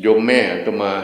โยมแม่ก็มา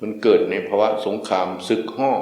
มันเกิดในภาวะสงครามศึกห่อ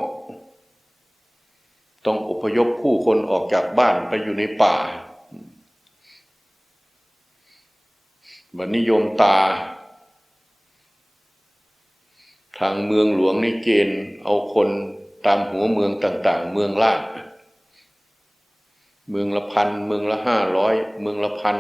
ต้องอพยพผู้คนออกจากบ้านไปอยู่ในป่าบัดนิยมตา ทางเมืองหลวงในเกณฑ์ เอาคนตามหัวเมืองต่าง ๆ เมืองลาดเมืองละพัน เมืองละห้าร้อย เมืองละพัน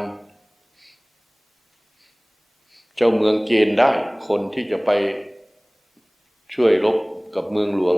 เจ้าเมืองเกณฑ์ได้ คนที่จะไปช่วยรบกับเมืองหลวง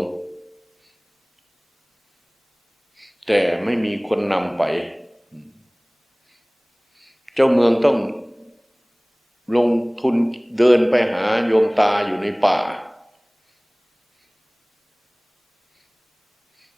แต่ไม่มีคนนำไป เจ้าเมืองต้องลงทุนเดินไปหาโยมตาอยู่ในป่า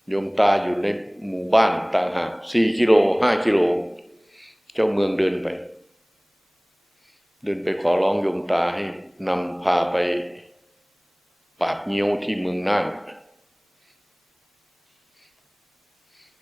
โยมตาอยู่ในหมู่บ้านต่างหากสี่กิโลห้ากิโล เจ้าเมืองเดินไป เดินไปขอร้องโยมตาให้นำพาไปปากเงี้ยวที่เมืองน่าน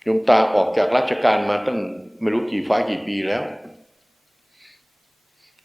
โยมตาออกจากราชการมาตั้งไม่รู้กี่ฟ้ากี่ปีแล้ว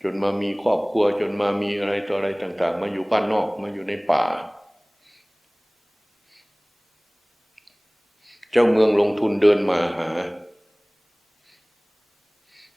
จนมามีครอบครัวจนมามีอะไรต่ออะไรต่าง ๆ มาอยู่บ้านนอกมาอยู่ในป่า เจ้าเมืองลงทุนเดินมาหา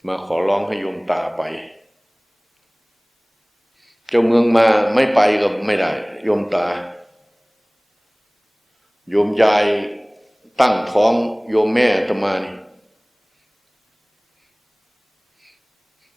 มาขอร้องให้โยมตาไป เจ้าเมืองมาไม่ไปก็ไม่ได้ โยมตา โยมยายตั้งท้องโยมแม่ตมานี่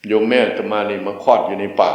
โยมแม่ตมานี่มาคลอดอยู่ในป่า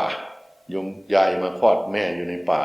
โยมยายมาคลอดแม่อยู่ในป่า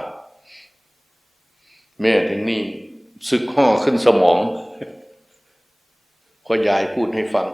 แม่ถึงนี่ซึกห่อขึ้นสมองก็ยายพูดให้ฟัง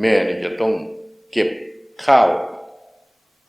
แม่นี่จะต้องเก็บ ข้าว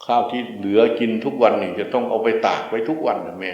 ข้าวที่เหลือกินทุกวันนี่จะต้องเอาไปตากไว้ทุกวันนะแม่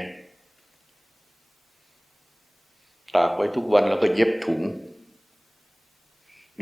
ตากไว้ทุกวันแล้วก็เย็บถุง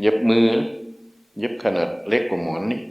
เย็บมือ เย็บขนาดเล็กกว่าหมอนนี่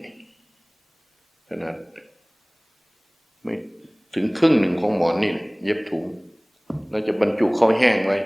ขนาดไม่ถึงครึ่งหนึ่งของหมอนนี่ เย็บถุงเราจะบรรจุข้าวแห้งไว้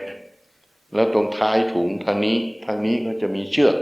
แล้วตรงท้ายถุงทางนี้ ทางนี้ก็จะมีเชือก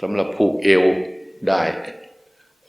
สำหรับผูกเอวได้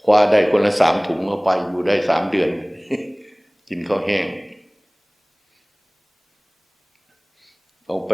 คว้าได้คนละสามถุงเข้าไปอยู่ได้สามเดือน กินข้าวแห้งเอาไป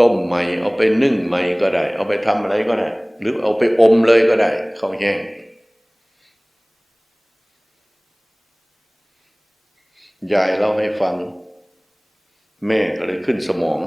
ต้มใหม่ เอาไปนึ่งใหม่ก็ได้ เอาไปทำอะไรก็ได้ หรือเอาไปอมเลยก็ได้ข้าวแห้งยายเล่าให้ฟัง แม่ก็เลยขึ้นสมอง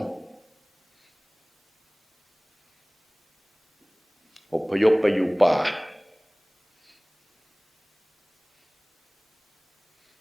อพ ยพไปอยู่ป่า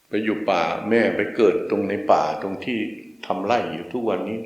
ไปอยู่ป่าแม่ไปเกิดตรงในป่าตรงที่ทำไร่อยู่ทุกวันนี้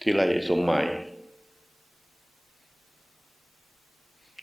ที่ไร่สมหมาย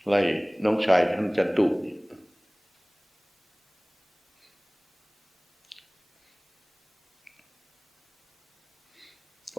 ไร่น้องชายท่านจันตุ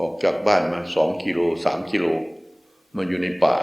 ออกจากบ้านมาสองกิโลสามกิโล มาอยู่ในป่า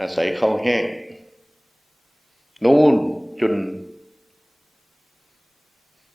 อาศัยข้าวแห้ง นู่นจน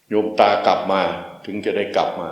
โยมตากลับมาถึงจะได้กลับมา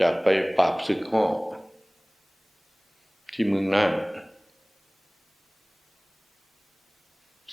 จากไปปราบศึกห่อที่เมืองน่าน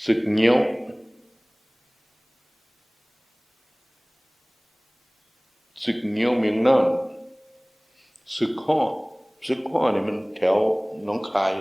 ศึกเงี้ยวศึกเงี้ยวเมืองน่านศึกห่อ ศึกห่อเนี่ยมันแถวหนองคาย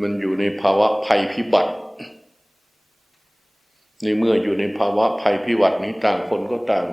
มันอยู่ในภาวะภัยพิบัติ ในเมื่ออยู่ในภาวะภัยพิบัตินี้ต่างคนก็ต่าง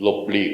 หลบหลีก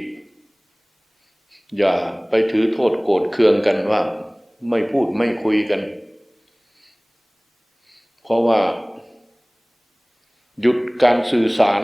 อย่าไปถือโทษโกรธเคืองกันว่า ไม่พูดไม่คุยกัน เพราะว่า หยุดการสื่อสาร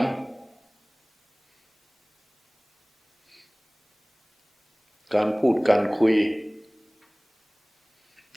การพูดการคุย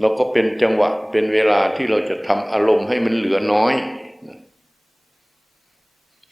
เราก็เป็นจังหวะเป็นเวลาที่เราจะทำอารมณ์ให้มันเหลือน้อย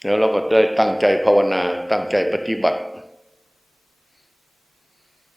แล้วเราก็ได้ตั้งใจภาวนาตั้งใจปฏิบัติ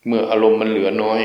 เมื่ออารมณ์มันเหลือน้อย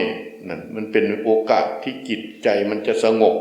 นั่นมันเป็นโอกาสที่จิตใจมันจะสงบ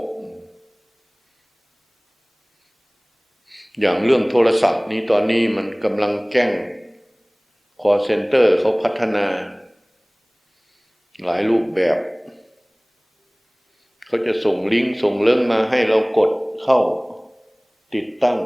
อย่างเรื่องโทรศัพท์นี้ตอนนี้มันกำลังแกล้ง call center เขาพัฒนา หลายรูปแบบ เขาจะส่งลิงก์ส่งเรื่องมาให้เรากดเข้าติดตั้ง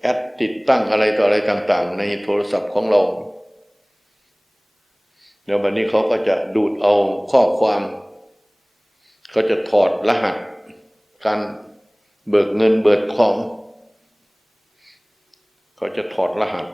แอดติดตั้งอะไรต่ออะไรต่าง ๆ ในโทรศัพท์ของเราเดี๋ยววันนี้เขาก็จะดูดเอาข้อความเขาจะถอดรหัส การเบิกเงินเบิกของเขาจะถอดรหัส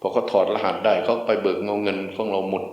พอเขาถอดรหัสได้เขาไปเบิกเงเงินของเราหมด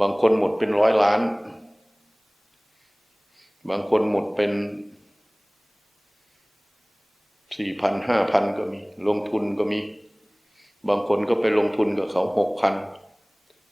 บางคนหมดเป็นร้อยล้าน บางคนหมดเป็นสี่พันห้าพันก็มี ลงทุนก็มี บางคนก็ไปลงทุนกับเขาหกพัน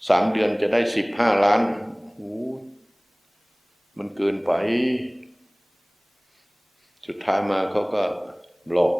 สามเดือนจะได้สิบห้าล้านโอ้มันเกินไป สุดท้ายมาเขาก็หลอก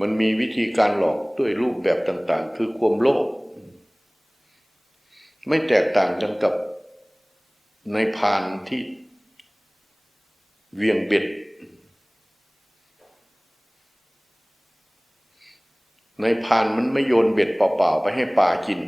มันมีวิธีการหลอกด้วยรูปแบบต่าง ๆ คือความโลภ ไม่แตกต่างกันกับในพานที่เวียงเบ็ด ในพานมันไม่โยนเบ็ดเปล่าๆไปให้ปลากิน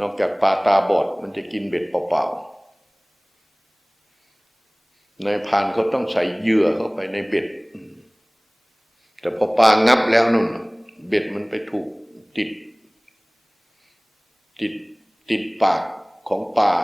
นอกจากปลาตาบอดมันจะกินเบ็ดเปล่าๆ ในพานเขาต้องใส่เหยื่อเข้าไปในเบ็ด แต่พอปลางับแล้วนุ่นเบ็ดมันไปถูกติด ติดติดปากของปลา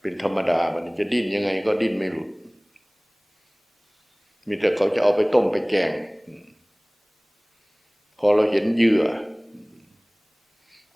เป็นธรรมดามันจะดิ้นยังไงก็ดิ้นไม่หลุด มีแต่เขาจะเอาไปต้มไปแกง พอเราเห็นเหยื่อ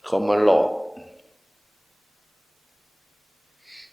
เขามาหลอก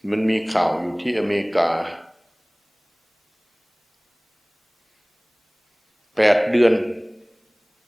มันมีข่าวอยู่ที่อเมริกาแปดเดือน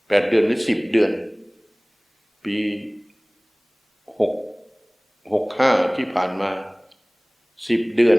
แปดเดือนหรือสิบเดือน ปีหกหกห้าที่ผ่านมาสิบเดือน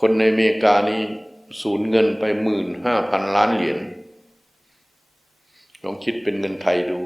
คนในอเมริกานี้สูญเงินไปหมื่นห้าพันล้านเหรียญลองคิดเป็นเงินไทยดู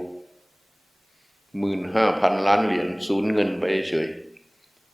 หมื่นห้าพันล้านเหรียญสูญเงินไปเฉย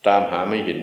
ตามหาไม่เห็น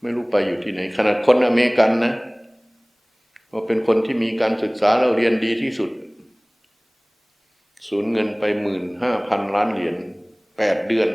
ไม่รู้ไปอยู่ที่ไหน ขนาดคนอเมริกันนะ ว่าเป็นคนที่มีการศึกษาเราเรียนดีที่สุด สูญเงินไปหมื่นห้าพันล้านเหรียญแปดเดือน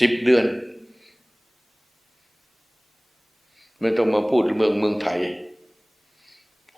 สิบเดือน ไม่ต้องมาพูดเมืองเมืองไทย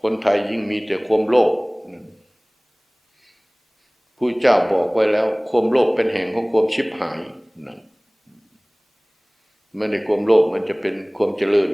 คนไทยยิ่งมีแต่ความโลภผู้เจ้าบอกไว้แล้ว ความโลภเป็นแห่งของความชิบหายนะไม่ในความโลภมันจะเป็นความเจริญ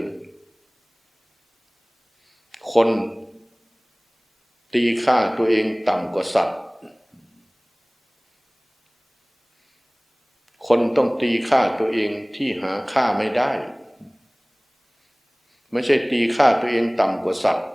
คนตีค่าตัวเองต่ำกว่าสัตว์ คนต้องตีค่าตัวเองที่หาค่าไม่ได้ ไม่ใช่ตีค่าตัวเองต่ำกว่าสัตว์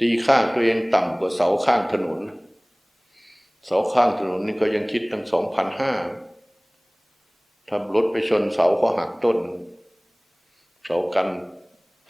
ตีค่าตัวเองต่ำกว่าเสาข้างถนน เสาข้างถนนนี่ก็ยังคิดตั้งสองพันห้าถ้ารถไปชนเสาเขาหักต้น เสากัน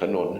ถนน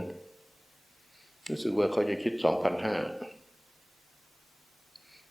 รู้สึกว่าเขาจะคิดสองพันห้า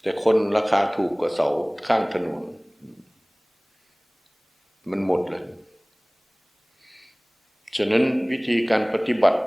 แต่คนราคาถูกกว่าเสาข้างถนน มันหมดเลย ฉะนั้นวิธีการปฏิบัติ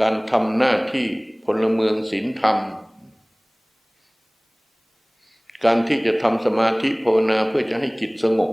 การทำหน้าที่พลเมืองศีลธรรม การที่จะทำสมาธิภาวนาเพื่อจะให้จิตสงบ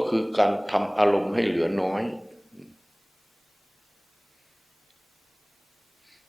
ก็คือการทำอารมณ์ให้เหลือน้อย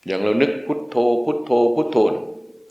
อย่างเรานึกพุทโธ พุทโธ พุทโธ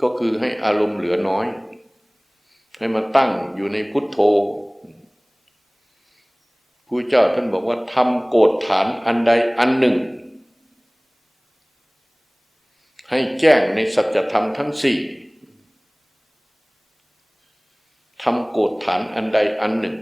ก็คือให้อารมณ์เหลือน้อย ให้มาตั้งอยู่ในพุทโธผู้เจ้าท่านบอกว่าทำโกรธฐานอันใดอันหนึ่ง ให้แจ้งในสัจธรรมทั้งสี่ทำโกรธฐานอันใดอันหนึ่ง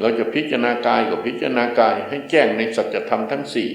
เราจะพิจารณากายกับพิจารณากายให้แจ้งในสัจธรรมทั้งสี่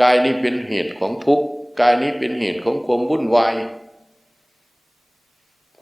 กายนี้เป็นเหตุของทุกข์กายนี้เป็นเหตุของความวุ่นวาย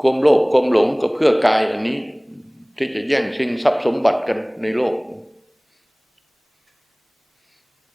ความโลภความหลงก็เพื่อกายอันนี้ ที่จะแย่งชิงทรัพย์สมบัติกันในโลก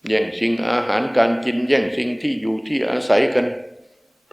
แย่งชิงอาหารการกินแย่งชิงที่อยู่ที่อาศัยกัน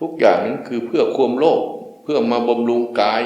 ทุกอย่างนั้นคือเพื่อความโลภเพื่อมาบำรุงกาย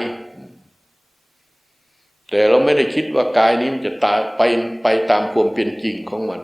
แต่เราไม่ได้คิดว่ากายนี้มันจะตายไปไปตามความเป็นจริงของมัน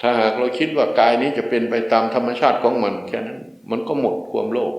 ถ้าหากเราคิดว่ากายนี้จะเป็นไปตามธรรมชาติของมันแค่นั้น มันก็หมดความโลภ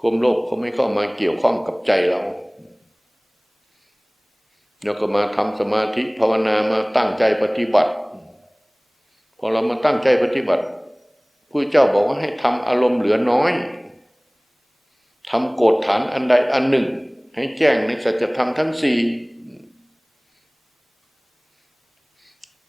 ความโลภเขาไม่เข้ามาเกี่ยวข้องกับใจเราเราก็มาทำสมาธิภาวนามาตั้งใจปฏิบัติ พอเรามาตั้งใจปฏิบัติผู้เจ้าบอกว่าให้ทำอารมณ์เหลือน้อย ทำโกรธฐานอันใดอันหนึ่ง ให้แจ้งในสัจธรรมทั้งสี่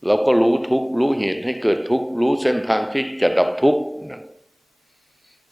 เราก็รู้ทุกรู้เหตุให้เกิดทุกรู้เส้นทางที่จะดับทุกนะ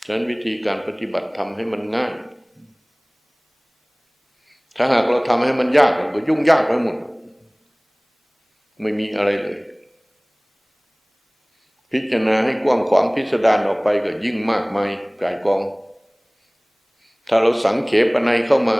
ฉะนั้นวิธีการปฏิบัติทำให้มันง่าย ถ้าหากเราทำให้มันยากเราก็ยุ่งยากไปหมด ไม่มีอะไรเลย พิจารณาให้กว้างขวางพิสดารออกไปก็ยิ่งมากมายกายกอง ถ้าเราสังเขปในเข้ามา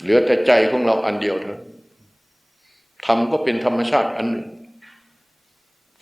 เหลือแต่ใจของเราอันเดียวเท่านั้นธรรมก็เป็นธรรมชาติอันหนึ่ง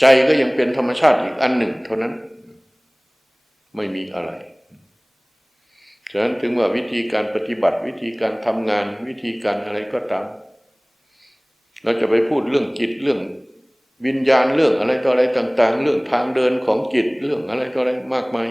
ใจก็ยังเป็นธรรมชาติอีกอันหนึ่ง เท่านั้น ไม่มีอะไรฉะนั้นถึงว่าวิธีการปฏิบัติวิธีการทำงานวิธีการอะไรก็ตาม เราจะไปพูดเรื่องจิตเรื่องวิญญาณเรื่องอะไรต่ออะไรต่าง ๆ เรื่องทางเดินของจิตเรื่องอะไรต่ออะไรมากมาย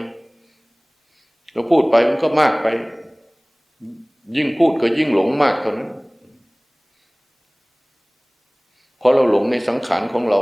เราพูดไปมันก็มากไป ยิ่งพูดก็ยิ่งหลงมากเท่านั้นเพราะเราหลงในสังขารของเรา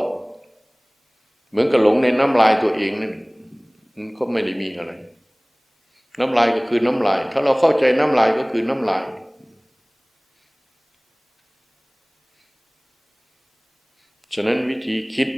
เหมือนกับหลงในน้ำลายตัวเองนั่นมันก็ไม่ได้มีอะไร น้ำลายก็คือน้ำลาย ถ้าเราเข้าใจน้ำลายก็คือน้ำลายฉะนั้นวิธีคิด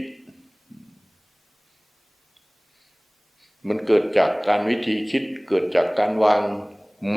มันเกิดจากการวิธีคิดเกิดจากการวาง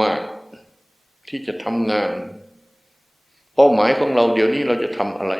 มาก ที่จะทำงาน เป้าหมายของเราเดี๋ยวนี้เราจะทำอะไร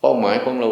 เป้าหมายของเรา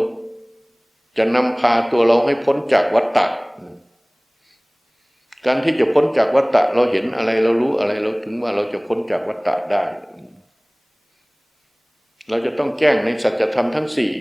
จะนำพาตัวเราให้พ้นจากวัฏฏะการที่จะพ้นจากวัฏฏะเราเห็นอะไรเรารู้อะไรเราถึงว่าเราจะพ้นจากวัฏฏะได้ เราจะต้องแจ้งในสัจธรรมทั้งสี่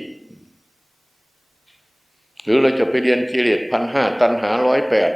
หรือเราจะไปเรียนกิเลสพันห้าตันหาร้อยแปด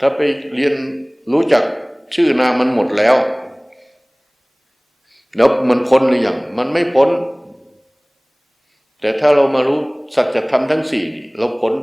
ถ้าไปเรียนรู้จักชื่อนามมันหมดแล้ว แล้วมันพ้นหรือยังมันไม่พ้น แต่ถ้าเรามารู้สัจธรรมทั้งสี่นี่เราพ้น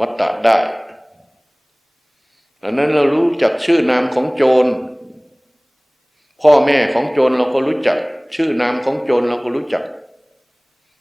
วัฏฏะได้อันนั้นเรารู้จักชื่อนามของโจร พ่อแม่ของโจรเราก็รู้จัก ชื่อนามของโจรเราก็รู้จัก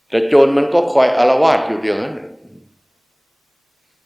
แต่โจรมันก็คอยอารวาสอยู่เดียวนั้น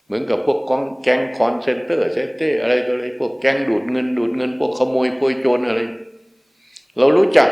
เหมือนกับพวกกองแก๊งคอนเซนเตอร์เซเต้อะไรก็เลยพวกแก๊งดูดเงินดูดเงิน พวกขโมยโพยโจรอะไร เรารู้จัก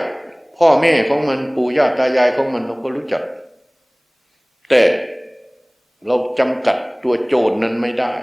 พ่อแม่ของมันปู่ย่าตายายของมันเราก็รู้จัก แต่เราจำกัดตัวโจรนั้นไม่ได้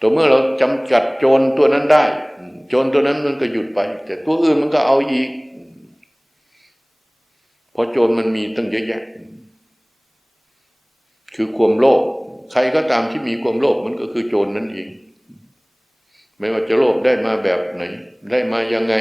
ต่เมื่อเราจำกัดโจรตัวนั้นได้ โจรตัวนั้นมันก็หยุดไป แต่ตัวอื่นมันก็เอาอีก เพราะโจรมันมีตั้งเยอะแยะ คือความโลภใครก็ตามที่มีความโลภมันก็คือโจรนั่นเอง ไม่ว่าจะโลภได้มาแบบไหน ได้มายังไง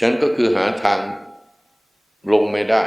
ฉันก็คือหาทางลงไม่ได้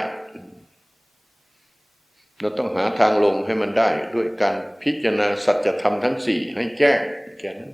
เราต้องหาทางลงให้มันได้ ด้วยการพิจารณาสัจธรรมทั้งสี่ให้แจ้งแค่นั้น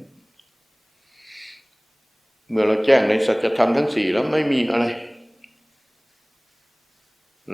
เมื่อเราแจ้งในสัจธรรมทั้งสี่แล้วไม่มีอะไร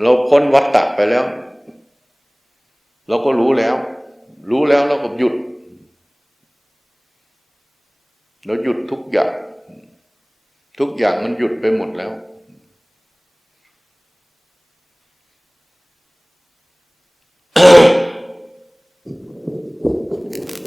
เราพ้นวัฏฏะไปแล้ว เราก็รู้แล้ว รู้แล้วเราก็หยุด เราหยุดทุกอย่าง ทุกอย่างมันหยุดไปหมดแล้ว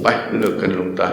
ไปเลิกกันลงตา